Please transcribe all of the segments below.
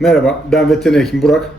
Merhaba, ben veteriner hekim Burak.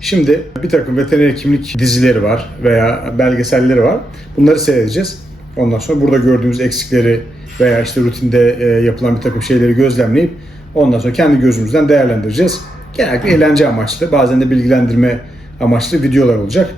Şimdi bir takım veteriner hekimlik dizileri var veya belgeselleri var. Bunları seyredeceğiz. Ondan sonra burada gördüğümüz eksikleri veya işte rutinde e, yapılan bir takım şeyleri gözlemleyip ondan sonra kendi gözümüzden değerlendireceğiz. Genellikle eğlence amaçlı, bazen de bilgilendirme amaçlı videolar olacak.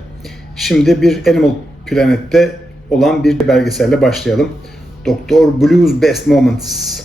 Şimdi bir Animal Planet'te olan bir belgeselle başlayalım. Doktor Blue's Best Moments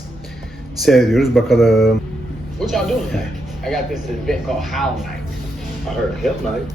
seyrediyoruz bakalım. What y'all doing today? I got this event called Howl Night. I heard Hell Night.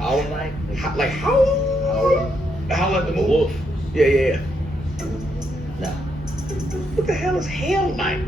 Howl Night? Like howl? Howl at the moon? Wolf. Yeah, yeah, yeah. Nah, What the hell is Hell Night?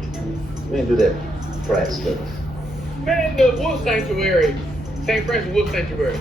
we didn't do that frat stuff. Man, the Wolf Sanctuary. St. Francis Wolf Sanctuary.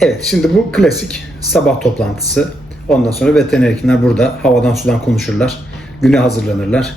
Evet, şimdi bu klasik sabah toplantısı. Ondan sonra veteriner hekimler burada havadan sudan konuşurlar. Güne hazırlanırlar.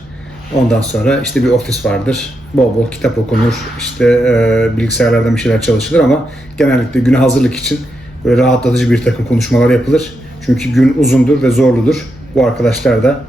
Ondan sonra işte bir ofis vardır. Bol bol kitap okunur. İşte e, bilgisayarlardan bir şeyler çalışılır ama genellikle güne hazırlık için böyle rahatlatıcı bir takım konuşmalar yapılır. Çünkü gün uzundur ve zorludur. Bu arkadaşlar da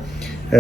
e,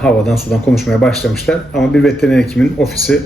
havadan sudan konuşmaya başlamışlar. Ama bir veteriner hekimin ofisi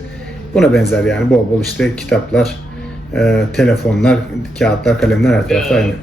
buna benzer yani. Bol bol işte kitaplar, e, telefonlar, kağıtlar, kalemler her tarafta aynı.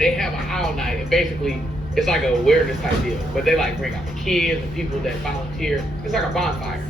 They have a Howl Night, and basically, it's like a awareness type deal. But they like bring out the kids and people that volunteer. It's like a bonfire.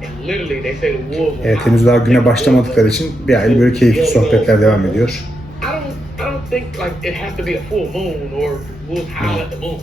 And literally, they say the wolves Evet, henüz daha güne başlamadıkları için bir aile böyle keyifli sohbetler devam ediyor. I don't, I don't think like it has to be a full moon or wolves howl at the moon.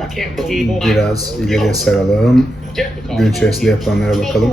I can't believe Biraz ileriye saralım. Gün içerisinde yapılanlara bakalım.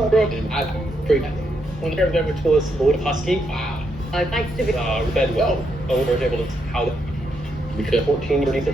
When they're with husky. Wow. I'd like to be Uh, red well. Oh, we're able to howl. Because 14 year old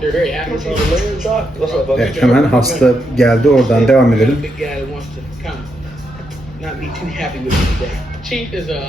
They're very happy. What's up, buddy? Evet, hemen hasta geldi. Oradan devam edelim. Big guy that wants to kind of not be too happy with me today. Chief is a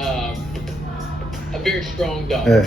a very strong dog. Evet.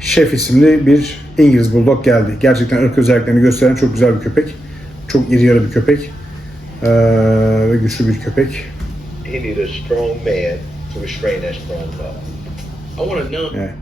Şef isimli bir İngiliz Bulldog geldi. Gerçekten ırk özelliklerini gösteren çok güzel bir köpek. Çok iri yarı bir köpek. Ee, ve güçlü bir köpek. He need a strong man to restrain that strong dog. I want to know. Evet.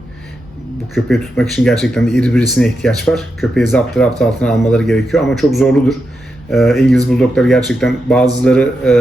Bu köpeği tutmak için gerçekten de iri birisine ihtiyaç var. Köpeği zapt rapt altına almaları gerekiyor ama çok zorludur. Ee, İngiliz Bulldoglar gerçekten bazıları e,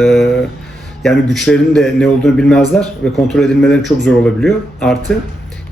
yani güçlerinin de ne olduğunu bilmezler ve kontrol edilmeleri çok zor olabiliyor. Artı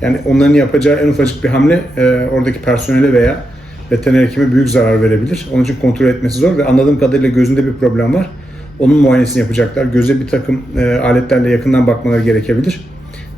yani onların yapacağı en ufacık bir hamle e, oradaki personele veya veteriner hekime büyük zarar verebilir. Onun için kontrol etmesi zor ve anladığım kadarıyla gözünde bir problem var. Onun muayenesini yapacaklar. Göze bir takım e, aletlerle yakından bakmaları gerekebilir.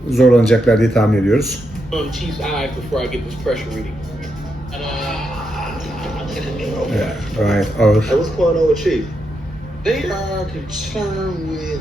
Zorlanacaklar diye tahmin ediyoruz. On Chief's eyes before I get this pressure reading. And, uh, Evet, gayet ağır. Hey, what's going on with Chief? they are concerned with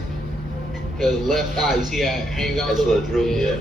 his left eye. You see it hangs out? That's a little? what it drew, yeah.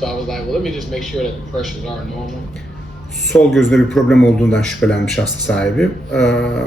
So I was like, well, let me just make sure that the pressures are normal. Sol gözde bir problem olduğundan şüphelenmiş hasta sahibi. Ee,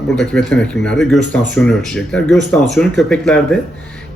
Buradaki veteriner hekimler de göz tansiyonu ölçecekler. Göz tansiyonu köpeklerde,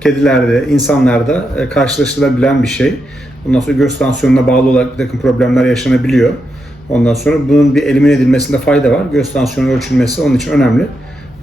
kedilerde, insanlarda e, karşılaşılabilen bir şey. Ondan sonra göz tansiyonuna bağlı olarak bir takım problemler yaşanabiliyor. Ondan sonra bunun bir elimine edilmesinde fayda var. Göz tansiyonu ölçülmesi onun için önemli.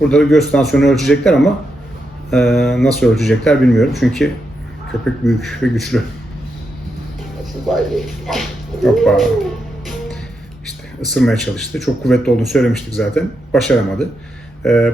Burada da göz tansiyonu ölçecekler ama e, nasıl ölçecekler bilmiyorum. Çünkü köpek büyük ve güçlü. Hoppa. İşte ısırmaya çalıştı. Çok kuvvetli olduğunu söylemiştik zaten. Başaramadı. Ee,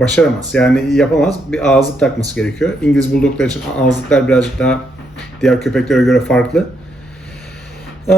başaramaz. Yani yapamaz. Bir ağızlık takması gerekiyor. İngiliz Bulldoglar için ağızlıklar birazcık daha diğer köpeklere göre farklı. Ee,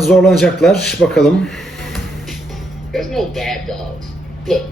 zorlanacaklar. Bakalım. There's no bad dogs. Look,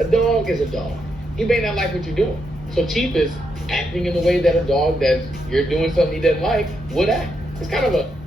a dog is a dog. He may not like what you're doing. So Chief is acting in the way that a dog that you're doing something he doesn't like would act. It's kind of a.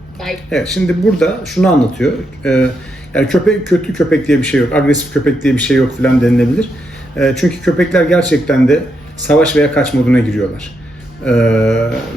Evet şimdi burada şunu anlatıyor. Ee, yani köpek kötü köpek diye bir şey yok. Agresif köpek diye bir şey yok filan denilebilir. Ee, çünkü köpekler gerçekten de savaş veya kaç moduna giriyorlar. Ee,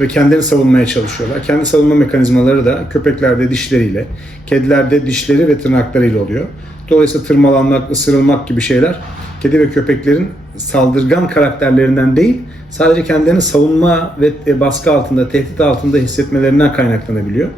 ve kendilerini savunmaya çalışıyorlar. Kendi savunma mekanizmaları da köpeklerde dişleriyle, kedilerde dişleri ve tırnaklarıyla oluyor. Dolayısıyla tırmalanmak, ısırılmak gibi şeyler kedi ve köpeklerin saldırgan karakterlerinden değil, sadece kendilerini savunma ve baskı altında, tehdit altında hissetmelerinden kaynaklanabiliyor.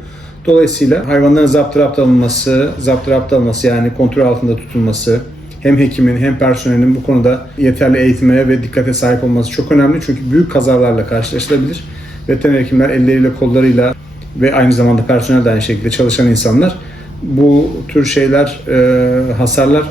Dolayısıyla hayvanların zapturapt alınması, zapturapt alınması yani kontrol altında tutulması, hem hekimin hem personelin bu konuda yeterli eğitime ve dikkate sahip olması çok önemli. Çünkü büyük kazalarla karşılaşılabilir. Veteriner hekimler elleriyle, kollarıyla ve aynı zamanda personel de aynı şekilde çalışan insanlar bu tür şeyler, e, hasarlar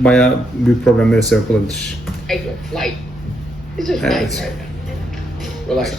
bayağı büyük problemlere sebep olabilir. Evet.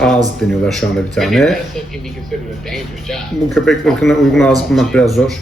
Ağız deniyorlar şu anda bir tane. Bu köpek ırkına uygun ağız bulmak biraz zor.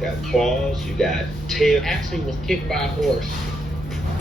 Got claws, you got tail. Actually was kicked by a horse.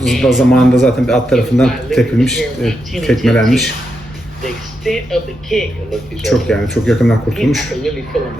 Zıda zamanında zaten bir alt tarafından tepilmiş, e, tekmelenmiş. Çok yani çok yakından kurtulmuş.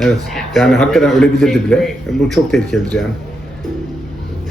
Evet. Yani hakikaten ölebilirdi bile. Bu çok tehlikelidir yani.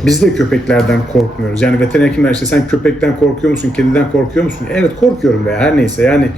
Biz de köpeklerden korkmuyoruz. Yani veteriner hekimler işte sen köpekten korkuyor musun, kediden korkuyor musun? Evet korkuyorum veya her neyse yani.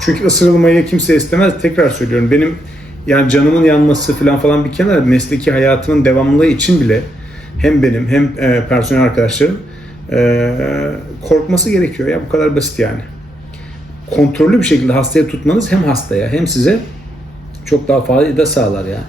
Çünkü ısırılmayı kimse istemez. Tekrar söylüyorum benim yani canımın yanması falan falan bir kenara mesleki hayatımın devamlılığı için bile hem benim hem e, personel arkadaşlarım e, korkması gerekiyor ya bu kadar basit yani. Kontrollü bir şekilde hastaya tutmanız hem hastaya hem size çok daha fayda sağlar yani.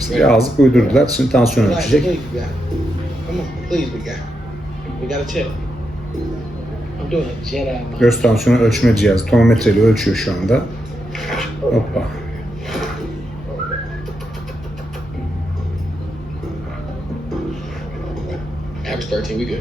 İşte bir ağızlık uydurdular. Şimdi tansiyon ölçecek. got. Come please, we got. We gotta check. I'm Göz tansiyonu ölçme cihazı tonometreyle ölçüyor şu anda. Hoppa. Average 13, we good.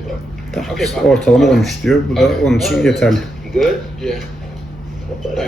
Tamam. Ortalama 13 diyor. Bu da onun için yeterli.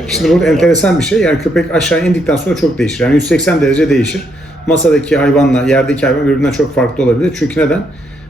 Şimdi burada enteresan bir şey. Yani köpek aşağı indikten sonra çok değişir. Yani 180 derece değişir. Masadaki hayvanla yerdeki hayvan birbirinden çok farklı olabilir. Çünkü neden?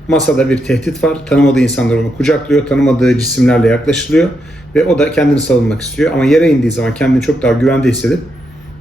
Masada bir tehdit var. Tanımadığı insanlar onu kucaklıyor. Tanımadığı cisimlerle yaklaşılıyor. Ve o da kendini savunmak istiyor. Ama yere indiği zaman kendini çok daha güvende hissedip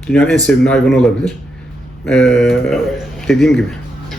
dünyanın en sevimli hayvanı olabilir. Ee, dediğim gibi.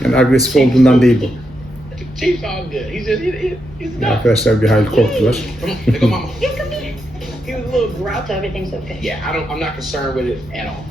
Yani agresif olduğundan değil bu. Arkadaşlar bir hayli korktular. Yeah, I don't, I'm not concerned with it at all.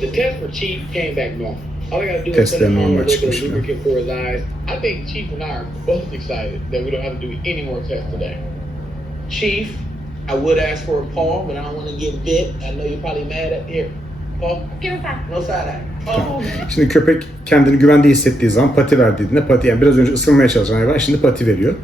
The test for Chief came back normal. All I gotta do is Test put him normal on a little bit of çıkmış mı? lubricant for his eyes. I think Chief and I are both excited that we don't have to do any more tests today. Chief, I would ask for a paw, but I don't want to get bit. I know you're probably mad at here. Paw, Give him five. no side eye. Şimdi köpek kendini güvende hissettiği zaman pati verdiğinde pati yani biraz önce ısırmaya çalışan hayvan şimdi pati veriyor.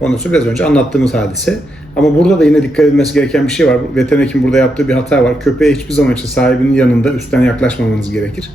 Ondan sonra biraz önce anlattığımız hadise. Ama burada da yine dikkat edilmesi gereken bir şey var. Veteriner hekim burada yaptığı bir hata var. Köpeğe hiçbir zaman için sahibinin yanında üstten yaklaşmamanız gerekir.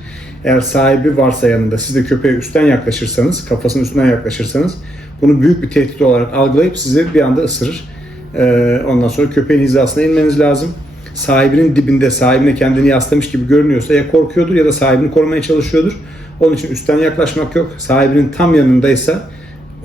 Eğer sahibi varsa yanında siz de köpeğe üstten yaklaşırsanız, kafasının üstünden yaklaşırsanız bunu büyük bir tehdit olarak algılayıp sizi bir anda ısırır. Ee, ondan sonra köpeğin hizasına inmeniz lazım. Sahibinin dibinde sahibine kendini yaslamış gibi görünüyorsa ya korkuyordur ya da sahibini korumaya çalışıyordur. Onun için üstten yaklaşmak yok. Sahibinin tam yanındaysa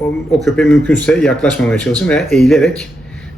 o, o köpeğe mümkünse yaklaşmamaya çalışın veya eğilerek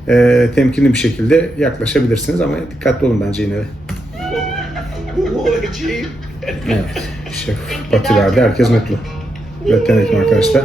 e, temkinli bir şekilde yaklaşabilirsiniz ama dikkatli olun bence yine de. Evet. İşte patilerde herkes mutlu. Veteriner hekim arkadaşlar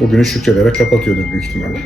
bugünü şükrederek kapatıyordur büyük ihtimalle.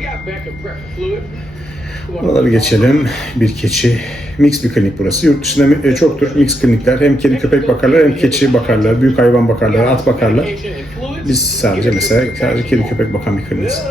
Buraları geçelim. Bir keçi. Mix bir klinik burası. Yurt dışında e, çoktur mix klinikler. Hem kedi köpek bakarlar hem keçi bakarlar. Büyük hayvan bakarlar, at bakarlar. Biz sadece mesela sadece kedi köpek bakan bir kliniğiz.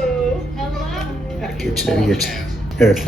Keçileri geçtik. Evet.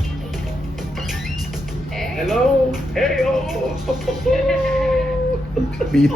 Puppy,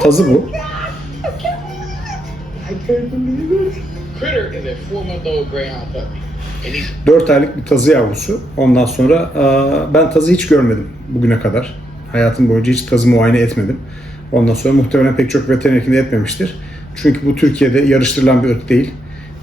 and he's 4 aylık bir tazı yavrusu. Ondan sonra aa, ben tazı hiç görmedim bugüne kadar. Hayatım boyunca hiç tazı muayene etmedim. Ondan sonra muhtemelen pek çok veteriner hekim de etmemiştir. Çünkü bu Türkiye'de yarıştırılan bir ırk değil.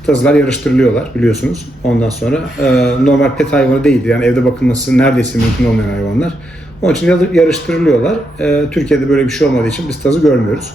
Tazılar yarıştırılıyorlar biliyorsunuz. Ondan sonra e, normal pet hayvanı değildi. Yani evde bakılması neredeyse mümkün olmayan hayvanlar. Onun için yar- yarıştırılıyorlar. E, Türkiye'de böyle bir şey olmadığı için biz tazı görmüyoruz.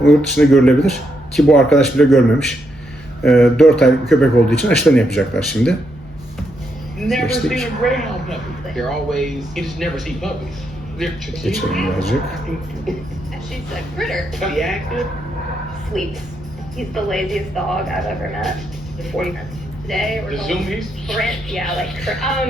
Ama yurt dışında görülebilir. Ki bu arkadaş bile görmemiş. E, 4 aylık bir köpek olduğu için aşılarını yapacaklar şimdi. Geçtik. Geçelim birazcık. She's a critter. He active. Sleeps. He's the laziest dog I've ever met. 40 minutes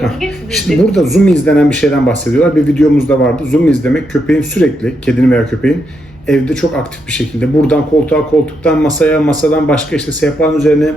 um. Şimdi burada zoom izlenen bir şeyden bahsediyorlar. Bir videomuzda vardı. Zoom izlemek köpeğin sürekli, kedinin veya köpeğin evde çok aktif bir şekilde buradan koltuğa, koltuktan masaya, masadan başka işte sehpanın üzerine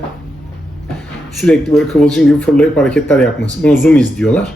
sürekli böyle kıvılcım gibi fırlayıp hareketler yapması. Buna zoom iz diyorlar.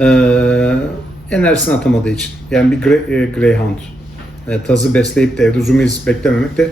Ee, enerjisini atamadığı için. Yani bir gre- e, greyhound e, tazı besleyip de evde zoom iz beklememek de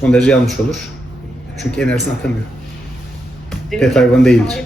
son derece yanlış olur. Çünkü enerjisini atamıyor. Pet hayvan değildir.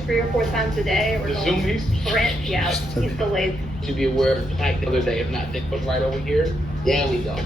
To be aware of the light the other day. If not, that was right over here. There we go.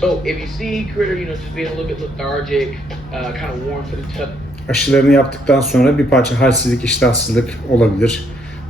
So if you see critter, you know, just being a little bit lethargic, uh, kind of warm to the touch, Aşılarını yaptıktan sonra bir parça halsizlik, iştahsızlık olabilir.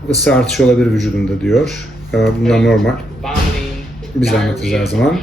Isı artışı olabilir vücudunda diyor. Ee, Bunlar normal. Biz anlatırız her zaman.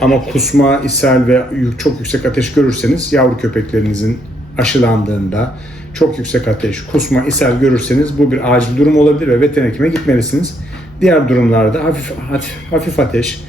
Ama kusma, ishal ve çok yüksek ateş görürseniz yavru köpeklerinizin aşılandığında çok yüksek ateş, kusma, ishal görürseniz bu bir acil durum olabilir ve veteriner hekime gitmelisiniz. Diğer durumlarda hafif hafif, hafif ateş,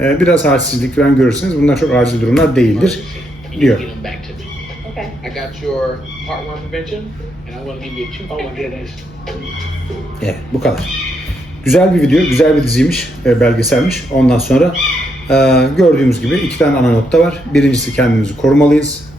e, biraz halsizlik falan görürseniz bunlar çok acil durumlar değildir diyor. Okay. Evet, bu kadar. Güzel bir video, güzel bir diziymiş, e, belgeselmiş. Ondan sonra e, gördüğümüz gibi iki tane ana nokta var. Birincisi kendimizi korumalıyız.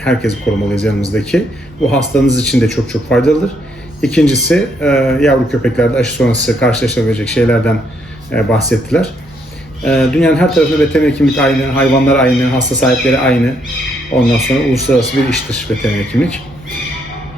Herkesi korumalıyız yanımızdaki. Bu hastanız için de çok çok faydalıdır. İkincisi e, yavru köpeklerde aşı sonrası karşılaşılabilecek şeylerden e, bahsettiler. E, dünyanın her tarafında veteriner hekimlik aynı, hayvanlar aynı, hasta sahipleri aynı. Ondan sonra uluslararası bir iştir veteriner hekimlik.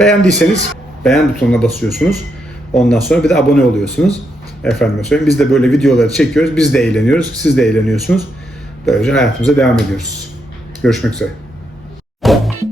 Beğendiyseniz beğen butonuna basıyorsunuz. Ondan sonra bir de abone oluyorsunuz. Efendim söyleyeyim. Biz de böyle videoları çekiyoruz. Biz de eğleniyoruz. Siz de eğleniyorsunuz. Böylece hayatımıza devam ediyoruz. Görüşmek üzere. you.